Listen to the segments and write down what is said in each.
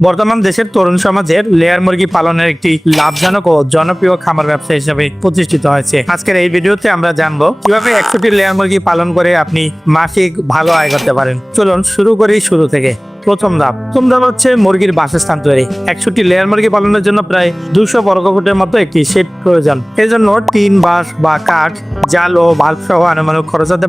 বর্তমান দেশের তরুণ সমাজের লেয়ার মুরগি পালনের একটি লাভজনক ও জনপ্রিয় খামার ব্যবসা হিসেবে প্রতিষ্ঠিত হয়েছে। আজকের এই ভিডিওতে আমরা জানব কীভাবে একশোটি লেয়ার মুরগি পালন করে আপনি মাসিক ভালো আয় করতে পারেন। চলুন শুরু করি শুরু থেকে। প্রথম ধাপ। প্রথম ধাপ হচ্ছে মুরগির বাসস্থান তৈরি। একশোটি লেয়ার মুরগি পালনের জন্য প্রায় দুশো বর্গ ফুটের মতো একটি শেড প্রয়োজন। এর জন্য টিন, বাঁশ বা কাঠ, জাল ও বাল্ব সহ আনুমানিক খরচ হতে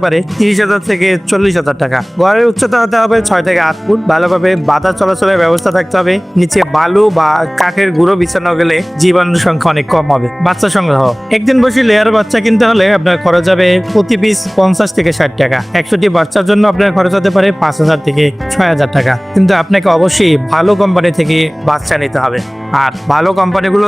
পারে তিরিশ হাজার থেকে চল্লিশ হাজার টাকা। ঘরের উচ্চতা হতে হবে ছয় থেকে আট ফুট। ভালোভাবে বাতাস চলাচলের ব্যবস্থা থাকতে হবে। নিচে বালু বা কাঠের গুঁড়ো বিছানো গেলে জীবাণু সংখ্যা অনেক কম হবে। বাচ্চা সংগ্রহ। একদিন বসে লেয়ার বাচ্চা কিনতে হলে আপনার খরচ হবে প্রতি পিস পঞ্চাশ থেকে ষাট টাকা। একশোটি বাচ্চার জন্য আপনার খরচ হতে পারে পাঁচ হাজার থেকে ছয় হাজার টাকা। কিন্তু আপনাকে অবশ্যই ভালো কোম্পানি থেকে বাচ্চা নিতে হবে। আর ভালো কোম্পানিগুলো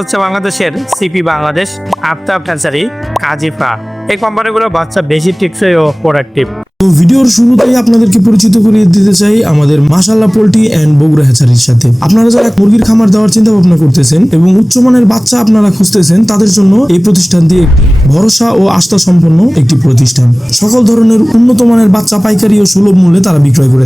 হচ্ছে বাংলাদেশের সিপি বাংলাদেশ আফতাব ফ্যান্সারি কাজিফা এই কোম্পানিগুলো বাচ্চা বেশি টিকসই ও প্রোডাক্টিভ তো ভিডিওর শুরুতেই আপনাদেরকে পরিচিত করিয়ে দিতে চাই আমাদের মাসাল্লাহ পোল্ট্রি এন্ড বগুড়া হ্যাচারির সাথে। আপনারা যারা মুরগির খামার দেওয়ার চিন্তা ভাবনা করতেছেন এবং উচ্চমানের বাচ্চা আপনারা খুঁজতেছেন, তাদের জন্য এই প্রতিষ্ঠানটি একটি ভরসা ও আস্থা সম্পন্ন একটি প্রতিষ্ঠান। সকল ধরনের উন্নত মানের বাচ্চা পাইকারি ও সুলভ মূল্যে তারা বিক্রয় করে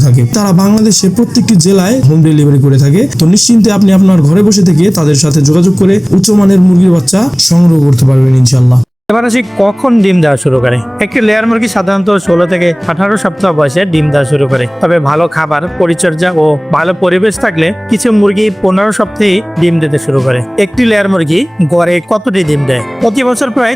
থাকে। তারা বাংলাদেশে প্রত্যেকটি জেলায় হোম ডেলিভারি করে থাকে। তো নিশ্চিন্তে আপনি আপনার ঘরে বসে থেকে তাদের সাথে যোগাযোগ করে উচ্চমানের মুরগির বাচ্চা সংগ্রহ করতে পারবেন ইনশাল্লাহ এবার আসি কখন ডিম দেওয়া শুরু করে? একটি লেয়ার মুরগি সাধারণত ষোলো থেকে আঠারো সপ্তাহ বয়সে ডিম দেওয়া শুরু করে। তবে ভালো খাবার, পরিচর্যা ও ভালো পরিবেশ থাকলে কিছু মুরগি পনেরো সপ্তাহে ডিম দিতে শুরু করে। একটি লেয়ার মুরগি গড়ে কতটি ডিম দেয়? প্রতি বছর প্রায়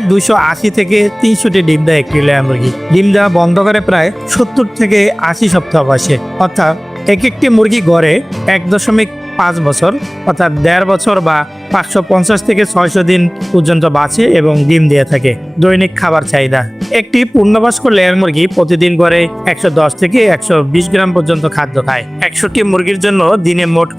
দুইশো আশি থেকে তিনশোটি ডিম দেয় একটি লেয়ার মুরগি। ডিম দেওয়া বন্ধ করে প্রায় সত্তর থেকে আশি সপ্তাহ বয়সে। অর্থাৎ এক একটি মুরগি গড়ে এক দশমিক পাঁচ বছর, অর্থাৎ দেড় বছর বা পাঁচশো পঞ্চাশ থেকে ছয়শো দিন পর্যন্ত বাঁচে এবং ডিম দিয়ে থাকে। দৈনিক খাবার চাহিদা। একটি পূর্ণবয়স্ক লেয়ার মুরগি প্রতিদিন গড়ে একশো দশ থেকে একশো বিশ গ্রাম পর্যন্ত খাদ্য খায়। একশোটি মুরগির জন্য দিনে মোট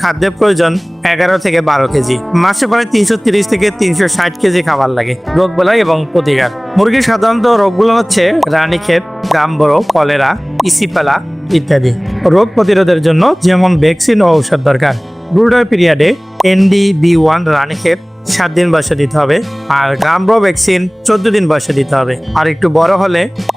খাদ্যের প্রয়োজন এগারো থেকে বারো কেজি। মাসে প্রায় তিনশো তিরিশ থেকে তিনশো ষাট কেজি খাবার লাগে। রোগ বেলায় এবং প্রতিকার। মুরগির সাধারণত রোগগুলো হচ্ছে রানীক্ষেত গাম্বরো কলেরা, ইসিপালা ইত্যাদি। রোগ প্রতিরোধের জন্য যেমন ভ্যাকসিন ও ঔষধ দরকার। ব্রুডার পিরিয়ডে এনডি বি ওয়ান রানীক্ষেত সাত দিন বয়সে দিতে হবে আর গাম্ব্রো ভ্যাকসিন চোদ্দ দিন বয়সে দিতে হবে। আর একটু বড় হলে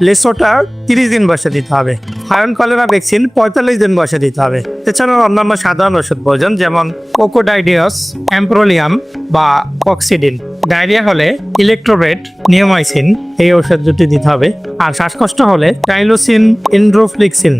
লেসোটা তিরিশ দিন বয়সে দিতে হবে। ফায়ন কলেরা ভ্যাকসিন পঁয়তাল্লিশ দিন বয়সে দিতে হবে। এছাড়াও অন্যান্য সাধারণ ওষুধ প্রয়োজন, যেমন কোকোডাইডিয়াস, অ্যাম্প্রোলিয়াম বা অক্সিডিন। ডায়রিয়া হলে ইলেকট্রোরেট নিওমাইসিন, এই ওষুধ দুটি দিতে হবে। আর শ্বাসকষ্ট হলে টাইলোসিন, ইন্ড্রোফ্লিক্সিন,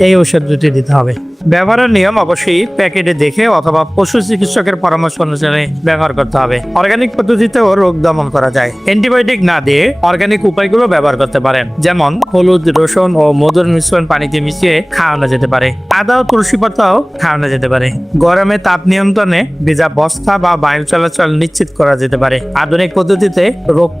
এই ওষুধ দুটি দিতে হবে। ব্যবহারের নিয়ম অবশ্যই প্যাকেটে দেখে অথবা পশু চিকিৎসকের পরামর্শ অনুসারে ব্যবহার করতে হবে। অর্গানিক পদ্ধতিতেও রোগ দমন করা যায়। অ্যান্টিবায়োটিক না দিয়ে অর্গানিক উপায়গুলো ব্যবহার করতে পারেন। যেমন হলুদ, রসুন ও মধুর মিশ্রণ পানিতে মিশিয়ে খাওয়ানো যেতে পারে। আদা ও তুলসী পাতাও খাওয়ানো যেতে পারে। গরমে তাপ নিয়ন্ত্রণে ভেজা বস্তা বা বায়ু চলাচল নিশ্চিত করা যেতে পারে। আধুনিক পদ্ধতিতে রোগ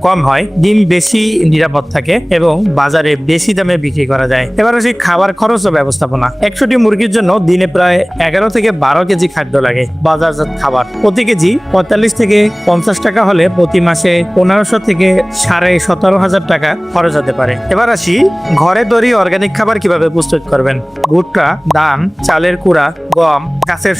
কম হয়, ডিম বেশি নিরাপদ থাকে এবং বাজারে বেশি দামে বিক্রি করা যায়। এবার আসি খাবার খরচ ও ব্যবস্থাপনা। একশোটি মুরগির জন্য দিনে প্রায় এগারো থেকে বারো কেজি খাদ্য লাগে বাজারজাত খাবার। প্রতি কেজি পঁয়তাল্লিশ থেকে পঞ্চাশ টাকা হলে প্রতি মাসে পনেরোশো থেকে সাড়ে সতেরো হাজার টাকা খরচ হতে পারে। এবার আসি ঘরে তৈরি অর্গানিক খাবার কীভাবে প্রস্তুত করবেন? ভুট্টা ধান, চালের কুড়া, গম, গাছের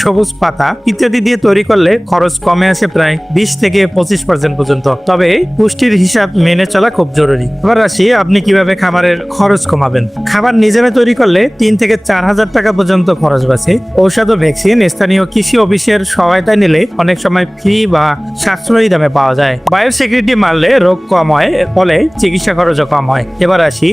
সবুজ পাতা ইত্যাদি দিয়ে তৈরি করলে খরচ কমে আসে প্রায় বিশ থেকে পঁচিশ পার্সেন্ট পর্যন্ত। তবে পুষ্টির হিসাব মেনে চলা খুব জরুরি। এবার আসি আপনি কীভাবে খাবারের খরচ কমাবেন? খাবার নিজেরা তৈরি করলে তিন থেকে চার হাজার টাকা পর্যন্ত খরচ বাঁচে। ঔষধ ও ভ্যাকসিন স্থানীয় কৃষি অফিসের সহায়তায় নিলে অনেক সময় ফ্রি বা সাশ্রয়ী দামে পাওয়া যায়। বায়ো সিকিউরিটি মারলে রোগ কম হয়, ফলে চিকিৎসা খরচও কম হয়। এবার আসি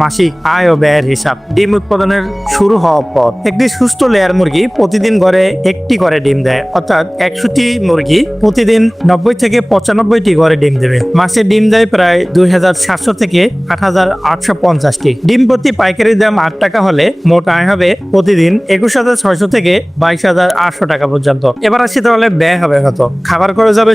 মাসিক আয় ও ব্যয়ের হিসাব। ডিম উৎপাদনের শুরু হওয়ার পর একটি সুস্থ লেয়ার মুরগি প্রতিদিন গড়ে একটি করে ডিম দেয়। অর্থাৎ একশোটি মুরগি প্রতিদিন নব্বই থেকে পঁচানব্বইটি করে ডিম দেবে। মাসে ডিম দেয় প্রায় দুই হাজার সাতশো থেকে আট হাজার আটশো পঞ্চাশটি। ডিম প্রতি পাইকারি দাম আট টাকা হলে মোট আয় হবে প্রতিদিন একুশ হাজার ছয়শো থেকে বাইশ হাজার আটশো টাকা পর্যন্ত। এবার আসি তাহলে ব্যয় হবে কত? খাবার খরচ হবে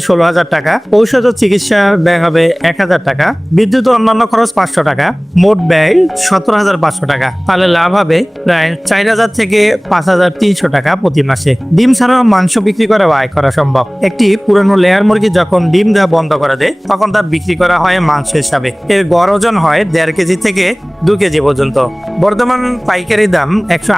ষোলো হাজার টাকা, ঔষধ ও চিকিৎসা ব্যয় হবে এক হাজার টাকা, বিদ্যুৎ অন্যান্য খরচ পাঁচশো টাকা, মোট ব্যয় সতেরো হাজার পাঁচশো টাকা। তাহলে লাভ হবে প্রায় চার হাজার থেকে পাঁচ হাজার তিনশো টাকা প্রতি মাসে। ডিম ছাড়াও মাংস বিক্রি করে আয় করা সম্ভব। একটি পুরনো লেয়ার মুরগি যখন ডিম দেওয়া বন্ধ করে দেয়, তখন তা বিক্রি করা হয় মাংস হিসাবে। এর গড় ওজন হয় দেড় কেজি থেকে দু কেজি পর্যন্ত। বর্তমান পাইকারি দাম একশো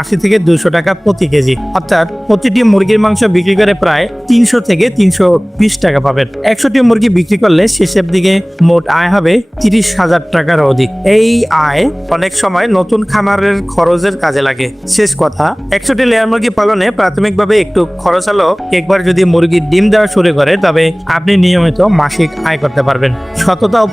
আশি থেকে দুশো টাকা টাকা প্রতি কেজি। অর্থাৎ প্রতিটি মুরগির মাংস বিক্রি করে প্রায় তিনশো থেকে তিনশো বিশ টাকা পাবেন। একশোটি মুরগি বিক্রি করলে শেষের দিকে মোট আয় হবে তিরিশ হাজার টাকার অধিক। এই আয় অনেক সময় নতুন খামারের খরচের কাজে লাগে। শেষ কথা, একশোটি লেয়ার মুরগি পালনে প্রাথমিকভাবে একটু খরচ হলেও একবার যদি মুরগির ডিম দেওয়া শুরু করে, তবে আপনি নিয়মিত মাসিক আয় করতে পারবেন। সততা ও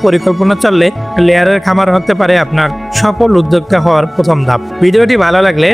পরিকল্পনা চললে লেয়ারের খামার হতে পারে আপনার সফল উদ্যোক্তা হওয়ার প্রথম ধাপ। ভিডিওটি ভালো লাগলে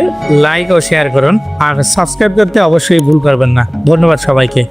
লাইক ও শেয়ার করুন আর সাবস্ক্রাইব করতে অবশ্যই ভুল করবেন না। ধন্যবাদ সবাইকে।